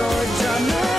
Lord, John.